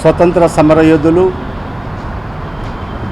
స్వతంత్ర సమరయోధులు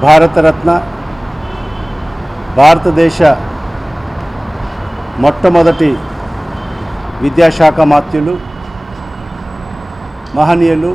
భారతరత్న భారతదేశ మొట్టమొదటి విద్యాశాఖ మాత్యులు మహనీయులు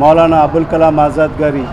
మౌలానా అబుల్ కలాం ఆజాద్ గారి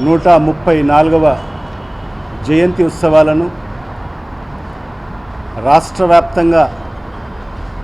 నూట ముప్పై నాలుగవ జయంతి ఉత్సవాలను రాష్ట్ర వ్యాప్తంగా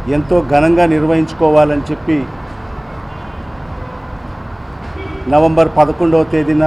ఎంతో ఘనంగా నిర్వహించుకోవాలని చెప్పి నవంబర్ పదకొండవ తేదీన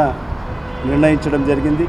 నిర్ణయించడం జరిగింది.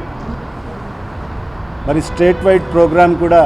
మరి స్టేట్ వైడ్ ప్రోగ్రాం కూడా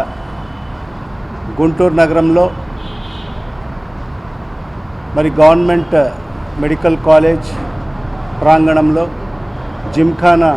గుంటూరు నగరంలో మరి గవర్నమెంట్ మెడికల్ కాలేజ్ ప్రాంగణంలో జిమ్ఖానా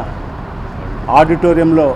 ఆడిటోరియంలో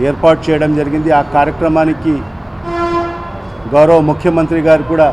ఏర్పాటు చేయడం జరిగింది. ఆ కార్యక్రమానికి గౌరవ ముఖ్యమంత్రి గారు కూడా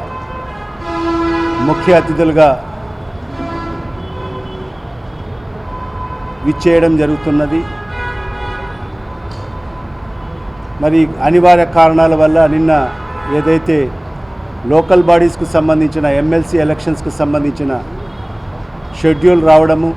ముఖ్య అతిథులుగా విచ్చేయడం జరుగుతున్నది. మరి అనివార్య కారణాల వల్ల నిన్న ఏదైతే లోకల్ బాడీస్కు సంబంధించిన ఎమ్మెల్సీ ఎలక్షన్స్కు సంబంధించిన షెడ్యూల్ రావడము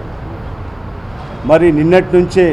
మరి నిన్నటి నుంచే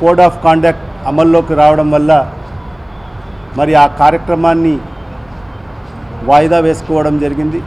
కోడ్ ఆఫ్ కాండక్ట్ అమల్లోకి రావడం వల్ల మరి ఆ కార్యక్రమాన్ని వాయిదా వేసుకోవడం జరిగింది.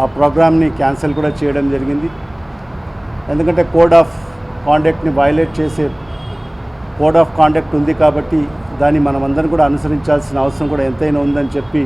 ఆ ప్రోగ్రామ్ని క్యాన్సిల్ కూడా చేయడం జరిగింది. ఎందుకంటే కోడ్ ఆఫ్ కాండక్ట్ని వైలేట్ చేసే కోడ్ ఆఫ్ కాండక్ట్ ఉంది కాబట్టి దాన్ని మనమందరం కూడా అనుసరించాల్సిన అవసరం కూడా ఎంతైనా ఉందని చెప్పి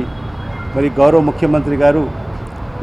మరి గౌరవ ముఖ్యమంత్రి గారు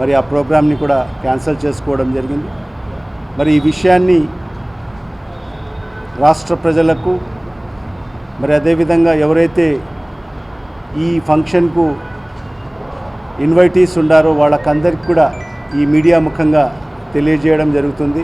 మరి ఆ ప్రోగ్రామ్ని కూడా క్యాన్సిల్ చేసుకోవడం జరిగింది. మరి ఈ విషయాన్ని రాష్ట్ర ప్రజలకు మరి అదేవిధంగా ఎవరైతే ఈ ఫంక్షన్కు ఇన్వైటీస్ ఉండారో వాళ్ళకందరికి కూడా ఈ మీడియా ముఖంగా తెలియజేయడం జరుగుతుంది.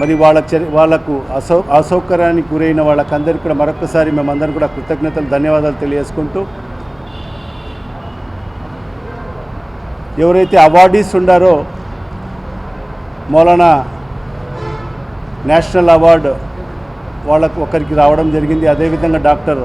మరి వాళ్ళ చర్ వాళ్ళకు అసౌ అసౌకర్యానికి గురైన వాళ్ళకందరికీ కూడా మరొకసారి మేమందరం కూడా కృతజ్ఞతలు ధన్యవాదాలు తెలియజేసుకుంటూ ఎవరైతే అవార్డీస్ ఉండారో మౌలానా నేషనల్ అవార్డు వాళ్ళకు ఒకరికి రావడం జరిగింది. అదేవిధంగా డాక్టర్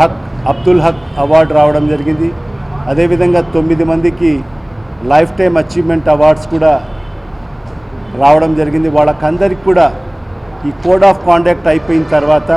హక్ అబ్దుల్ హక్ అవార్డు రావడం జరిగింది. అదేవిధంగా తొమ్మిది మందికి లైఫ్ టైం అచీవ్మెంట్ అవార్డ్స్ కూడా రావడం జరిగింది. వాళ్ళకందరికి కూడా ఈ కోడ్ ఆఫ్ కాండక్ట్ అయిపోయిన తర్వాత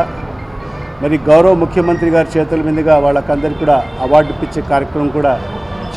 మరి గౌరవ ముఖ్యమంత్రి గారి చేతుల మీదుగా వాళ్ళకందరికీ కూడా అవార్డు ఇప్పించే కార్యక్రమం కూడా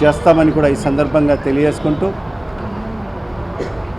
చేస్తామని కూడా ఈ సందర్భంగా తెలియజేసుకుంటూ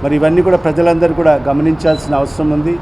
మరి ఇవన్నీ కూడా ప్రజలందరూ కూడా గమనించాల్సిన అవసరం ఉంది.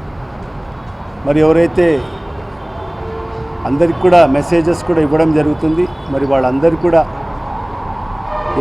మరి ఎవరైతే అందరికి కూడా మెసేజెస్ కూడా ఇవ్వడం జరుగుతుంది. మరి వాళ్ళందరూ కూడా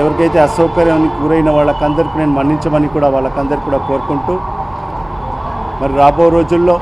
ఎవరికైతే అసౌకర్యానికి గురైన వాళ్ళకందరికీ నేను మన్నించమని కూడా వాళ్ళకందరికీ కూడా కోరుకుంటూ మరి రాబో రోజుల్లో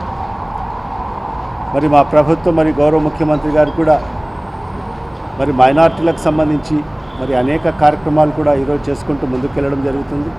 మరి మా ప్రభుత్వం మరి గౌరవ ముఖ్యమంత్రి గారు కూడా మరి మైనార్టీలకు సంబంధించి మరి అనేక కార్యక్రమాలు కూడా ఈరోజు చేసుకుంటూ ముందుకెళ్ళడం జరుగుతుంది.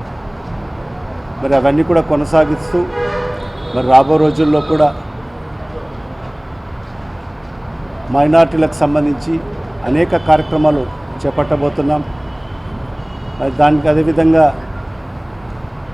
మరి అవన్నీ కూడా కొనసాగిస్తూ మరి రాబో రోజుల్లో కూడా మైనార్టీలకు సంబంధించి అనేక కార్యక్రమాలు చేపట్టబోతున్నాం. మరి దానికి అదేవిధంగా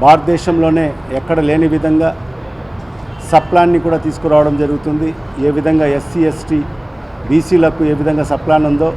భారతదేశంలోనే ఎక్కడ లేని విధంగా సప్లాన్ని కూడా తీసుకురావడం జరుగుతుంది. ఏ విధంగా ఎస్సీ ఎస్టీ బీసీలకు ఏ విధంగా సప్లాన్ ఉందో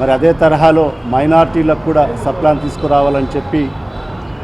మరి అదే తరహాలో మైనార్టీలకు కూడా సప్లాన్ తీసుకురావాలని చెప్పి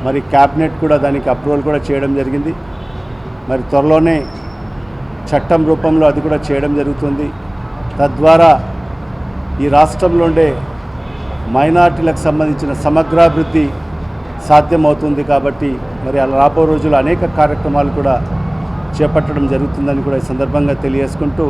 మరి క్యాబినెట్ కూడా దానికి అప్రూవల్ కూడా చేయడం జరిగింది. మరి త్వరలోనే చట్టం రూపంలో అది కూడా చేయడం జరుగుతుంది. తద్వారా ఈ రాష్ట్రంలో ఉండే మైనార్టీలకు సంబంధించిన సమగ్రాభివృద్ధి సాధ్యమవుతుంది కాబట్టి మరి అలా రాబో రోజుల్లో అనేక కార్యక్రమాలు కూడా చేపట్టడం జరుగుతుందని కూడా ఈ సందర్భంగా తెలియజేసుకుంటూ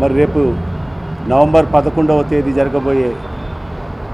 మరి రేపు నవంబర్ పదకొండవ తేదీ జరగబోయే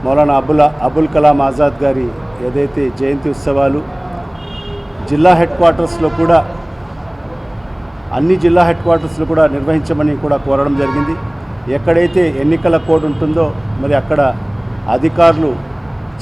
మౌలానా అబుల్ అబుల్ కలాం ఆజాద్ గారి ఏదైతే జయంతి ఉత్సవాలు జిల్లా హెడ్ క్వార్టర్స్లో కూడా అన్ని జిల్లా హెడ్ క్వార్టర్స్లో కూడా నిర్వహించమని కూడా కోరడం జరిగింది. ఎక్కడైతే ఎన్నికల కోడ్ ఉంటుందో మరి అక్కడ అధికారులు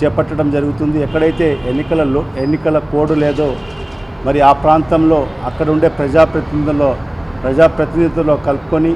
చేపట్టడం జరుగుతుంది. ఎక్కడైతే ఎన్నికలలో ఎన్నికల కోడ్ లేదో మరి ఆ ప్రాంతంలో అక్కడ ఉండే ప్రజాప్రతినిధుల్లో ప్రజాప్రతినిధుల్లో కలుపుకొని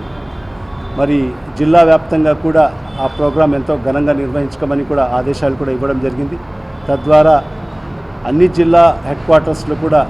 మరి జిల్లా వ్యాప్తంగా కూడా ఆ ప్రోగ్రాం ఎంతో ఘనంగా నిర్వహించుకోమని కూడా ఆదేశాలు కూడా ఇవ్వడం జరిగింది. తద్వారా అన్ని జిల్లా హెడ్ క్వార్టర్స్లో కూడా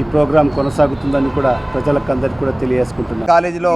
ఈ ప్రోగ్రాం కొనసాగుతుందని కూడా ప్రజలకు అందరికీ కూడా తెలియజేసుకుంటున్నాను. కాలేజీలో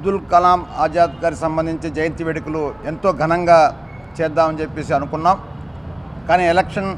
అబ్దుల్ కలాం ఆజాద్ గారి సంబంధించి జయంతి వేడుకలు ఎంతో ఘనంగా చేద్దామని చెప్పేసి అనుకున్నాం. కానీ ఎలక్షన్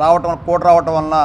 రావటం కోడ్ రావటం వలన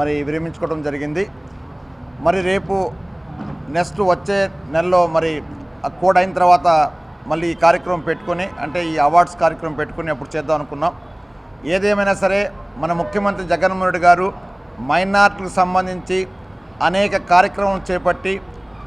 మరి విరమించుకోవడం జరిగింది. మరి రేపు నెక్స్ట్ వచ్చే నెలలో మరి ఆ కోడ్ అయిన తర్వాత మళ్ళీ ఈ కార్యక్రమం పెట్టుకొని అంటే ఈ అవార్డ్స్ కార్యక్రమం పెట్టుకొని అప్పుడు చేద్దాం అనుకున్నాం. ఏదేమైనా సరే మన ముఖ్యమంత్రి జగన్మోహన్ రెడ్డి గారు మైనార్టీలకు సంబంధించి అనేక కార్యక్రమం చేపట్టి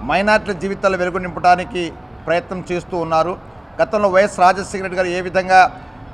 మైనార్టీల జీవితాలు వెలుగు నింపడానికి ప్రయత్నం చేస్తూ ఉన్నారు. గతంలో వైఎస్ రాజశేఖర రెడ్డి గారు ఏ విధంగా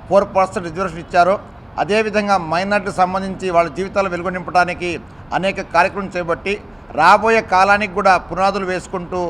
ఫోర్ పర్సెంట్ రిజర్వేషన్ ఇచ్చారో అదేవిధంగా మైనార్టీకి సంబంధించి వాళ్ళ జీవితాలు వెలుగు నింపడానికి అనేక కార్యక్రమం చేపట్టి రాబోయే కాలానికి కూడా పునాదులు వేసుకుంటూ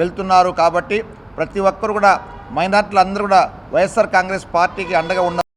వెళ్తున్నారు కాబట్టి ప్రతి ఒక్కరు కూడా మైనార్టీలు అందరూ కూడా వైఎస్ఆర్ కాంగ్రెస్ పార్టీకి అండగా ఉన్నారు.